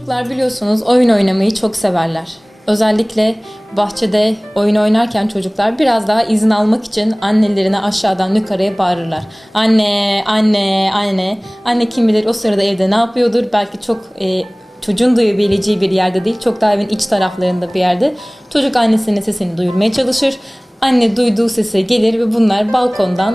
Çocuklar biliyorsunuz oyun oynamayı çok severler. Özellikle bahçede oyun oynarken çocuklar biraz daha izin almak için annelerine aşağıdan yukarıya bağırırlar. Anne, anne, anne. Anne kim bilir o sırada evde ne yapıyordur? Belki çok e, çocuğun duyabileceği bir yerde değil, çok daha evin iç taraflarında bir yerde. Çocuk annesinin sesini duyurmaya çalışır. Anne duyduğu sese gelir ve bunlar balkondan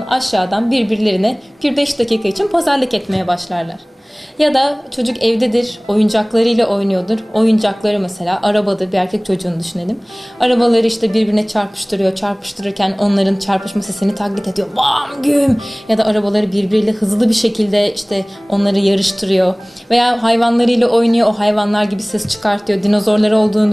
aşağıdan birbirlerine bir beş dakika için pazarlık etmeye başlarlar. Ya da çocuk evdedir, oyuncaklarıyla oynuyordur. Oyuncakları mesela arabada bir erkek çocuğunu düşünelim. Arabaları işte birbirine çarpıştırıyor. Çarpıştırırken onların çarpışma sesini taklit ediyor. Bam güm! Ya da arabaları birbiriyle hızlı bir şekilde işte onları yarıştırıyor. Veya hayvanlarıyla oynuyor. O hayvanlar gibi ses çıkartıyor. Dinozorları olduğunu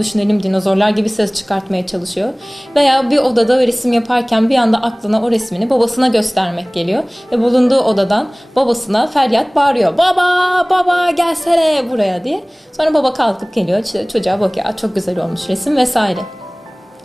düşünelim. Dinozorlar gibi ses çıkartmaya çalışıyor. Veya bir odada resim yaparken bir anda aklına o resmini babasına göstermek geliyor. Ve bulunduğu odadan babasına feryat bağırıyor. Baba baba gelsene buraya diye. Sonra baba kalkıp geliyor işte çocuğa bakıyor "Aa, çok güzel olmuş resim vesaire.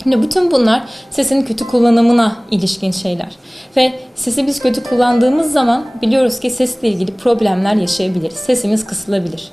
Şimdi bütün bunlar sesin kötü kullanımına ilişkin şeyler. Ve sesi biz kötü kullandığımız zaman biliyoruz ki sesle ilgili problemler yaşayabiliriz. Sesimiz kısılabilir.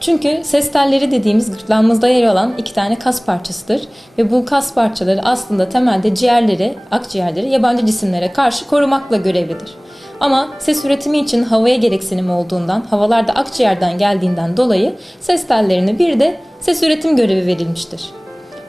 Çünkü ses telleri dediğimiz gırtlağımızda yer alan iki tane kas parçasıdır. Ve bu kas parçaları aslında temelde ciğerleri, akciğerleri yabancı cisimlere karşı korumakla görevlidir. Ama ses üretimi için havaya gereksinim olduğundan, havalar da akciğerden geldiğinden dolayı ses tellerine bir de ses üretim görevi verilmiştir.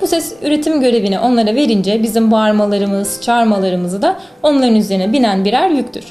Bu ses üretim görevini onlara verince bizim bağırmalarımız, çağırmalarımızı da onların üzerine binen birer yüktür.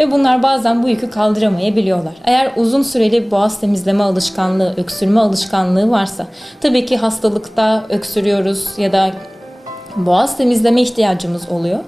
Ve bunlar bazen bu yükü kaldıramayabiliyorlar. Eğer uzun süreli boğaz temizleme alışkanlığı, öksürme alışkanlığı varsa, tabii ki hastalıkta öksürüyoruz ya da boğaz temizleme ihtiyacımız oluyor.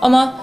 Ama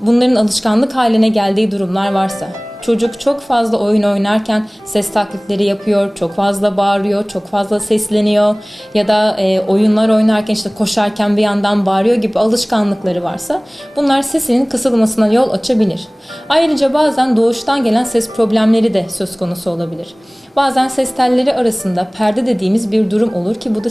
bunların alışkanlık haline geldiği durumlar varsa, çocuk çok fazla oyun oynarken ses taklitleri yapıyor, çok fazla bağırıyor, çok fazla sesleniyor ya da e, oyunlar oynarken işte koşarken bir yandan bağırıyor gibi alışkanlıkları varsa bunlar sesinin kısılmasına yol açabilir. Ayrıca bazen doğuştan gelen ses problemleri de söz konusu olabilir. Bazen ses telleri arasında perde dediğimiz bir durum olur ki bu da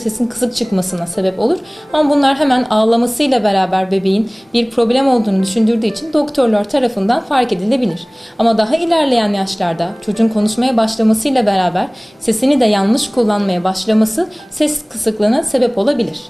sesin kısık çıkmasına sebep olur. Ama bunlar hemen ağlamasıyla beraber bebeğin bir problem olduğunu düşündürdüğü için doktorlar tarafından fark edilebilir. Ama daha ilerleyen yaşlarda çocuğun konuşmaya başlamasıyla beraber sesini de yanlış kullanmaya başlaması ses kısıklığına sebep olabilir.